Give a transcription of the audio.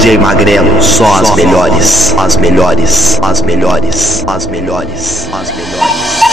DJ Magrelo, só as melhores, as melhores, as melhores, as melhores, as melhores.